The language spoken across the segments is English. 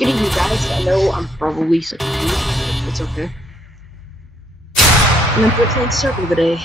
Good evening, guys. I know I'm probably noob. It's okay. And I'm playing Circle today.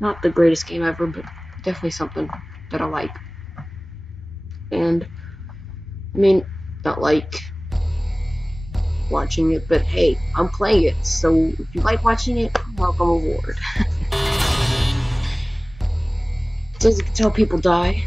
Not the greatest game ever, but definitely something that I like. And, I mean, not like watching it, but hey, I'm playing it, so if you like watching it, welcome aboard. you can tell, people die,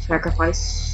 sacrifice,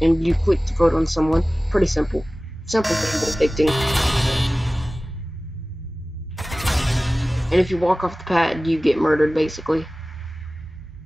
and you click to vote on someone. Pretty simple. Simple thing, addicting. And if you walk off the pad, you get murdered, basically.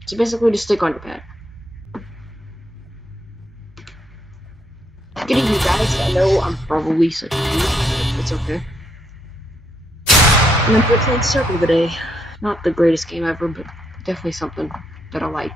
So basically, just stick on your pad. Good evening, guys. I know I'm probably such a. It's okay. And I'm playing Circle today. Not the greatest game ever, but definitely something that I like.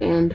And,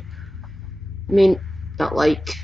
I mean, not like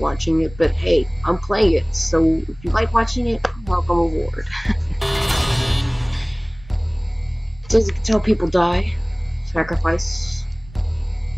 watching it, but hey, I'm playing it, so if you like watching it, welcome aboard. so as you can tell, people die, sacrifice,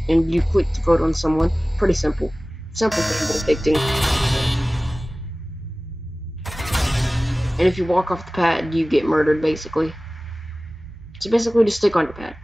and you click to vote on someone. Pretty simple. Simple thing, but addicting. And if you walk off the pad, you get murdered, basically. So basically, just stick on your pad.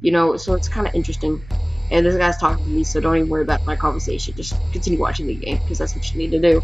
You know, so it's kind of interesting. And this guy's talking to me, so don't even worry about my conversation. Just continue watching the game, because that's what you need to do.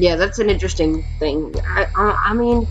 yeah, that's an interesting thing. I, I, I mean,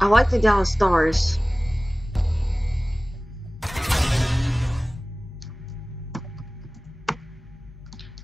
I like the Dallas Stars.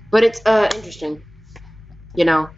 But it's uh interesting, you know.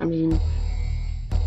I mean,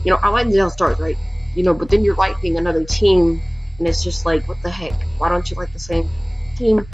you know, I like the Dallas Stars, right? You know, but then you're liking another team, and it's just like, what the heck? Why don't you like the same team?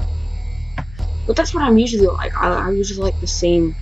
But that's what I'm usually like. I, I usually like the same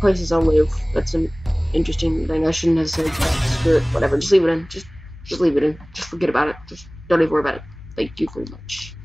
places I live. That's an interesting thing. I shouldn't have said that. Screw it. Whatever. Just leave it in. Just, just leave it in. Just forget about it. Just don't even worry about it. Thank you very much.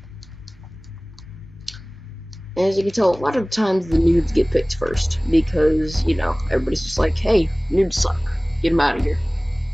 And as you can tell, a lot of times the nudes get picked first because you know everybody's just like, "Hey, nudes suck. Get them out of here."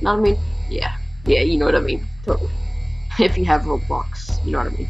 You know what I mean? Yeah, yeah. You know what I mean? Totally. if you have Roblox, you know what I mean.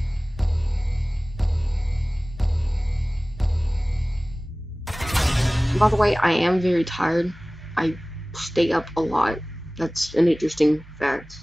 By the way, I am very tired. I stay up a lot. That's an interesting fact,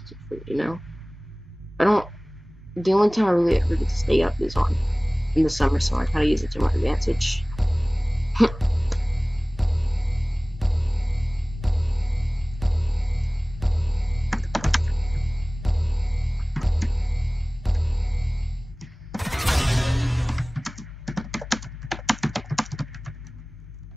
you know. I don't. The only time I really ever get to stay up is on in the summer, so I kind of use it to my advantage.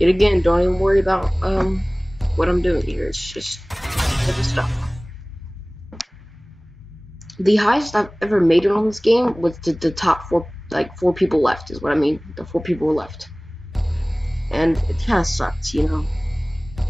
Yet again, don't even worry about um what I'm doing here. It's just simple stuff. The highest I've ever made it on this game was the, the top four, like four people left, is what I mean. The four people were left, and it kind of sucks, you know,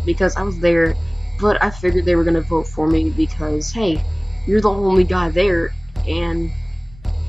because I was there, but I figured they were gonna vote for me because hey, you're the only guy there, and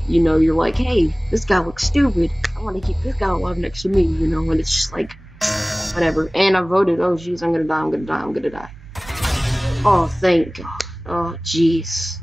you know, you're like, hey, this guy looks stupid. I want to keep this guy alive next to me, you know, and it's just like whatever. And I voted. Oh, jeez, I'm gonna die. I'm gonna die. I'm gonna die. Oh, thank God. Oh, jeez.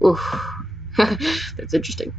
That's interesting.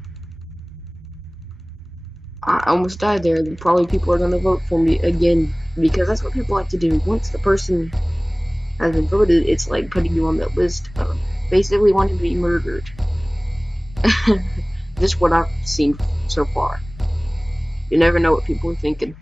I almost died there. Probably people are gonna vote for me again because that's what people like to do. Once the person has been voted, it's like putting you on that list of basically wanting to be murdered. Just what I've seen so far. You never know what people are thinking.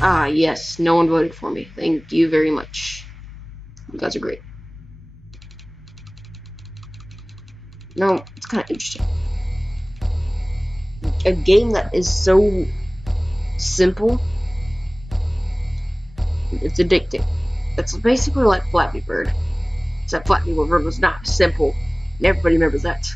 Ah, yes, no one voted for me. Thank you very much. You guys are great. No, it's kind of interesting. a game that is so simple. It's addicting. It's basically like Flappy Bird. Except Flappy Bird was not simple. And everybody remembers that.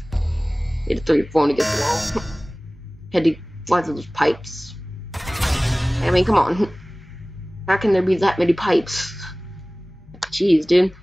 You had to throw your phone against the wall. had to fly through those pipes. I mean, come on. How can there be that many pipes? Jeez, dude.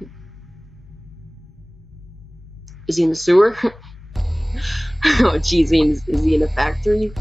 Is he in the sewer? oh, jeez, is, is he in a factory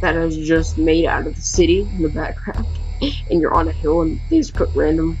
that has just made out of the city in the background? and you're on a hill and they just put random.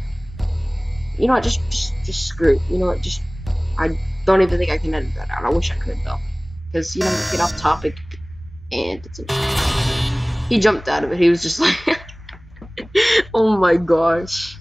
You know what? Just, just, just screw. It. You know what? Just, I don't even think I can edit that out. I wish I could though, because you know, get off topic, and it's. He jumped out of it. He was just like, "Oh my gosh."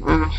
Mm.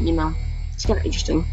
You know, it's kind of interesting.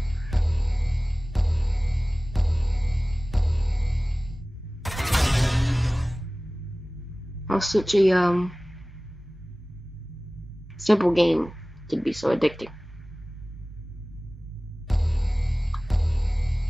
How such a um simple game could be so addicting.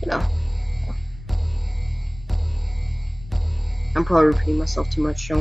You know. I'm probably repeating myself too much. You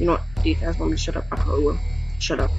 know what? Do you guys want me to shut up? I probably will. Shut up.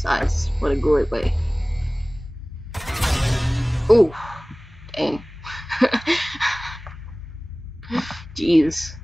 Size. What a great way. Ooh. Dang. Jeez.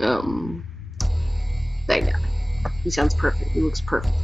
Um. That. He sounds perfect. He looks perfect.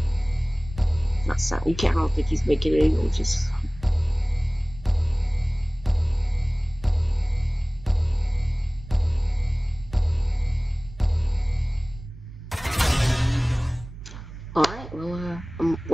Not sound. You can't. I don't think he's making. It just.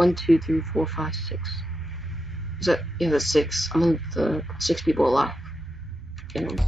One, two, three, four, five, six. Is that, yeah, that's six. I'm the six people alive. And I'm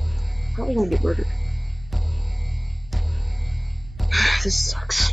probably gonna get murdered. this sucks.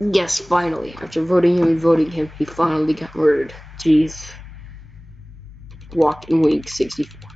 Yes, finally. After voting him and voting him, he finally got murdered. Jeez. Walking week 64.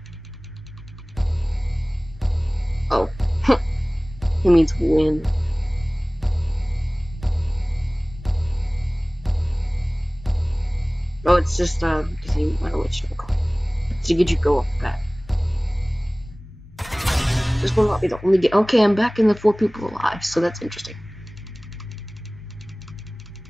Oh. he means win. Oh, it's just, uh, the same, know what you call it. To get you go off. This will not be the only game. Okay, I'm back in the four people alive, so that's interesting.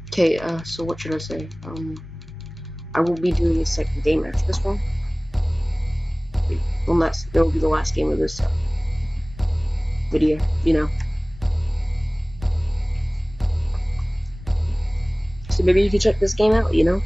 Okay, uh, so what should I say? Um, I will be doing a second game after this one. Well, that's, that will be the last game of this uh, video, you know. So maybe you can check this game out, you know?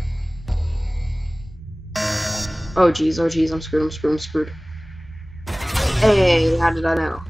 Oh jeez, oh jeez, I'm screwed, I'm screwed, I'm screwed. Hey, how did I know?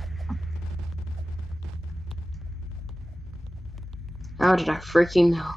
How did I freaking know?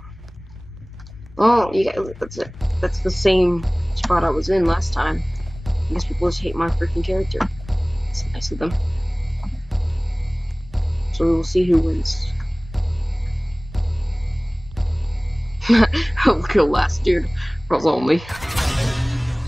Oh, you guys, that's it. That's the same spot I was in last time. I guess people just hate my freaking character. It's nice of them. So we'll see who wins. I'll kill last dude. Was only.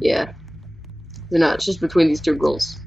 yeah. They're not. It's just between these two girls.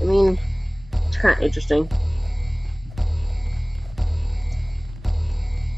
I mean, it's kind of interesting.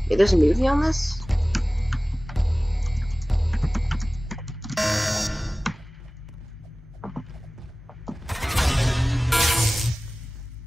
Wait, there's a movie on this?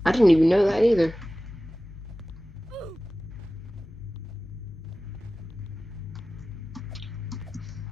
I didn't even know that either.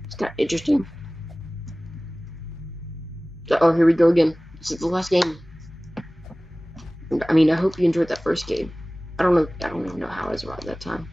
It's kind of interesting. Oh, here we go again. This is the last game. I mean, I hope you enjoyed that first game. I don't know. I don't even know how I about that time.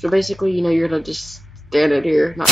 So basically, you know, you're gonna just stand it here, not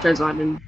turns on and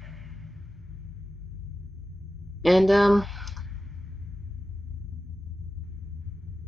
and um,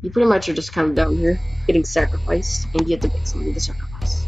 you pretty much are just kind of down here getting sacrificed, and you have to make somebody the sacrifice.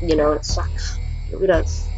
You know, it sucks. It really does.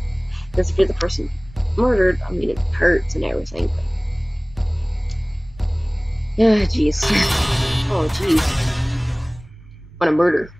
Because if you're the person murdered, I mean, it hurts and everything. But... Yeah, jeez. Oh, jeez. What a murder.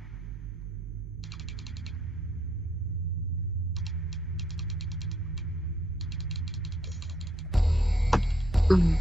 Mm.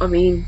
I mean,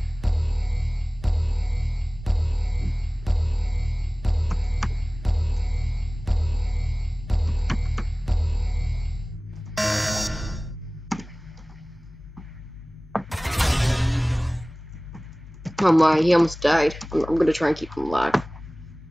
Oh my, he almost died. I'm, I'm, gonna try and keep him alive.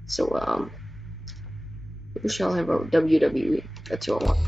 So, um, we shall have a WWE. That's what I want.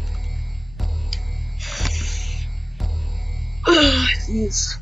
Jeez.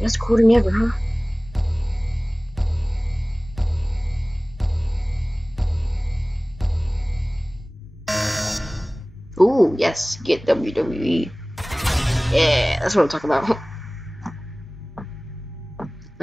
Best recording ever, huh? Ooh, yes, get WWE. Yeah, that's what I'm talking about.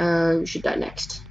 Uh, you should die next.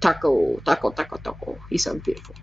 Taco, taco, taco, taco. He sounds beautiful.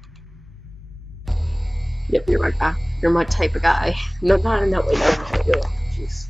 Yep, you're my guy. You're my type of guy. No, not in that way. No, no, Jeez.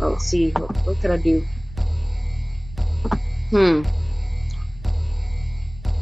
Oh, let's see. What, what can I do? Hmm.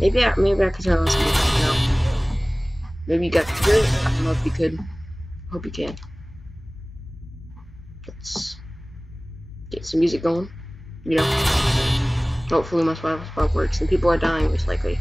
Maybe I, maybe I could tell us. No. Maybe you got good. I don't know if you could. Hope you can. Let's get some music going. You know. Hopefully my Spotify works and people are dying most likely.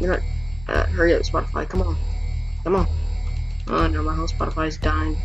You're not. Uh, hurry up, Spotify. Come on. Come on. Oh no, my whole Spotify is dying.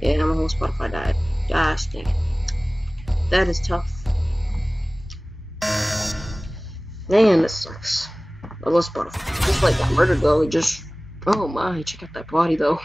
Yeah, my whole Spotify died. Gosh dang it. That is tough. Man, this sucks. I love Spotify. Just like that murder though, it just oh my, check out that body though.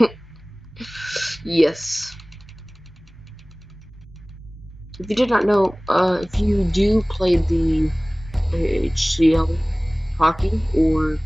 yes. If you did not know, uh, if you do play the HCL hockey, or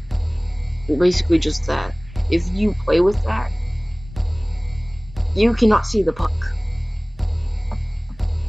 basically just that, if you play with that, you cannot see the puck.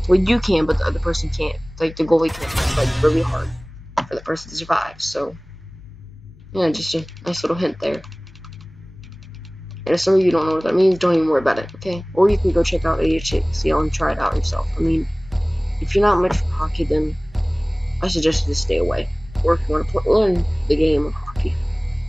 Well, you can, but the other person can't. Like, the goalie can't. It's, like, really hard for the person to survive, so... Yeah, just a nice little hint there. And if some of you don't know what that means, don't even worry about it, okay? Or you can go check out AHCL and try it out yourself. I mean, if you're not much for hockey, then I suggest you to stay away. Or if you want to learn the game of hockey,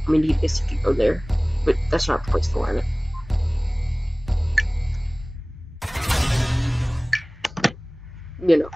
I mean, you could go there, but that's not the place to learn it. You know.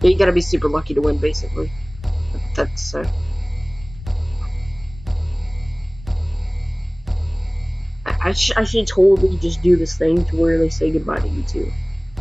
You gotta be super lucky to win, basically. That's. I, sh I should totally just do this thing to where they say goodbye to you too.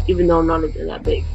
Even though I'm not even that big.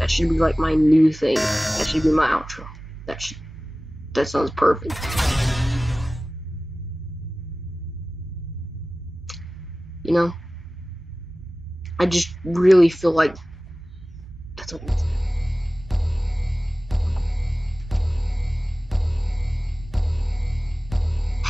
That should be like my new thing. That should be my outro. That should... That sounds perfect. You know? I just really feel like that's what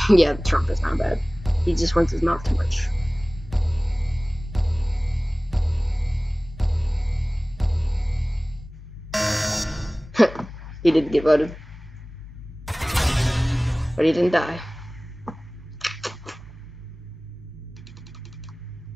yeah, Trump is not bad. He just runs his mouth too much. he didn't get voted. But he didn't die.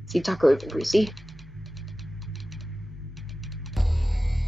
See, taco even greasy.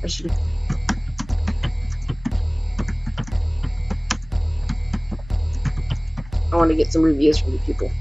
I should want to get some reviews from the people.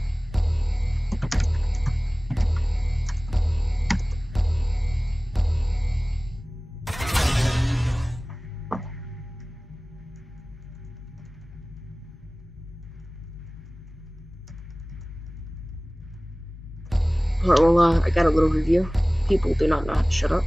Alright, well, uh, I got a little review. People do not know how to shut up.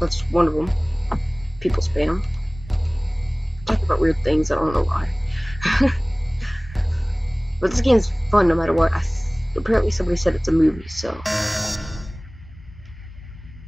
That's one of them. People spam. Talk about weird things, I don't know why. but this game's fun no matter what. I, apparently somebody said it's a movie, so...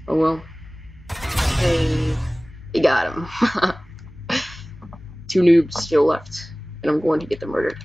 Oh well. Hey, you got him. Two noobs still left, and I'm going to get them murdered.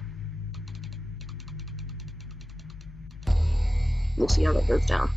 We'll see how that goes down.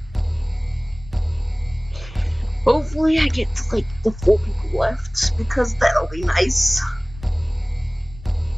Hopefully I get to, like the four people left because that'll be nice.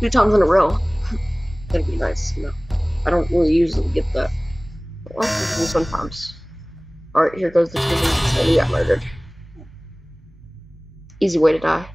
Two times in a row. That'd be nice, No. I don't really usually get that. Well, sometimes. Alright, here goes the two and he got murdered. Easy way to die.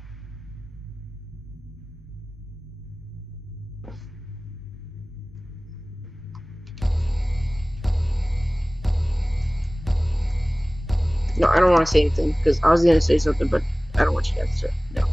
No, I don't want to say anything because I was gonna say something, but I don't want you guys to. No.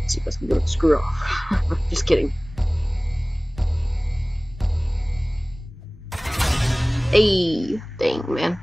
Let's see if I can go screw off. Just kidding. Hey, thing, man.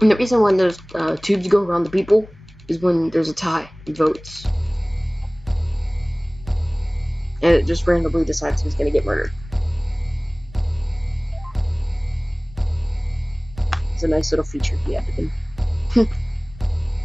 And the reason when those uh, tubes go around the people is when there's a tie in votes. And it just randomly decides who's gonna get murdered. It's a nice little feature he added in.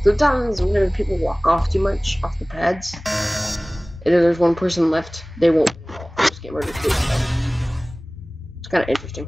Sometimes whenever people walk off too much off the pads, and if there's one person left, they won't just get murdered too. Kind of interesting.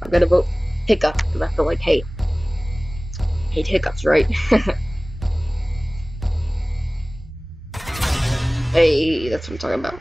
I'm gonna vote Hiccup because I feel like, hey, hate hiccups, right? hey, that's what I'm talking about.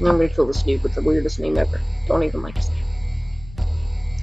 I'm gonna kill this dude with the weirdest name ever. Don't even like his name.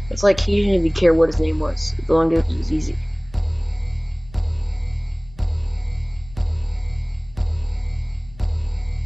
It's like he didn't even care what his name was, as long as it was easy.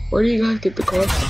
Where do you guys get the car from?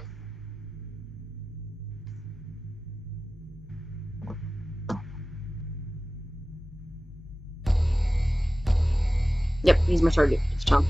yep, he's my target this time.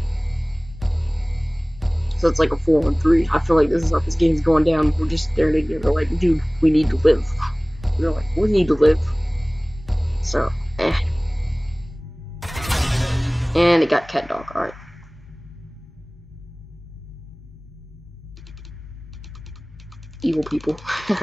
So it's like a 4 on 3. I feel like this is how this game's going down. We're just staring at each other like, dude, we need to live. We're like, we need to live. So, eh. And it got cat dog, alright. evil people.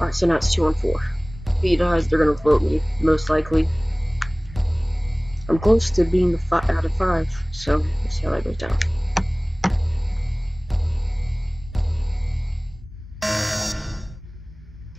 Alright, so now it's 2 on 4. If he dies, they're gonna vote me, most likely. I'm close to being the five out of 5, so let's see how that goes down.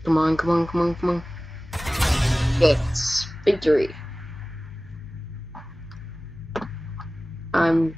Come on, come on, come on, come on. It's victory. I'm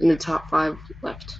in the top five left.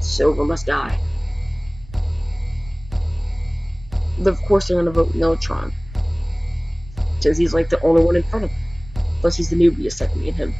Silver must die. Of course they're gonna vote Neutron. Because he's like the only one in front of him. Plus he's the newbie second me and him.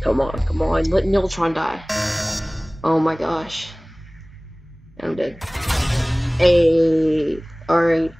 Come on, come on, let Niltron die. Oh my gosh. I'm dead. Hey, alright.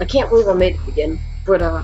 I can't believe I made it again, but uh,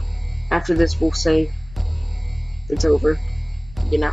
after this we'll say it's over, you know.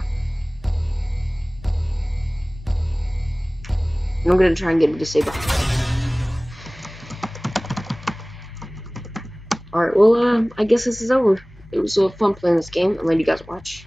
And I'm gonna try and get him to say. Alright, well, uh, I guess this is over. It was so fun playing this game. I'm letting you guys watch.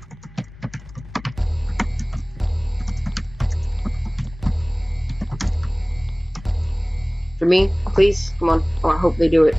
For me, please, come on. Oh, I hope they do it.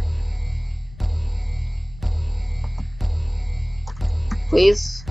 please?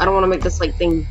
I don't want to make this like thing.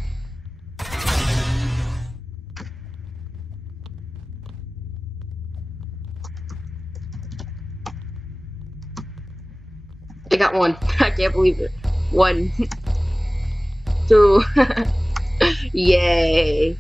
I got one. I can't believe it. One. Two. Yay.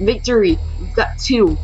Victory. We've got two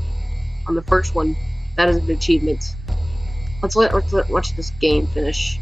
on the first one. That is an achievement. Let's let let's let watch this game finish.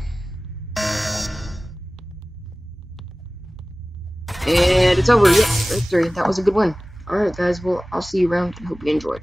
And it's over. Yep, victory. That was a good one. Alright guys, well I'll see you around. Hope you enjoyed.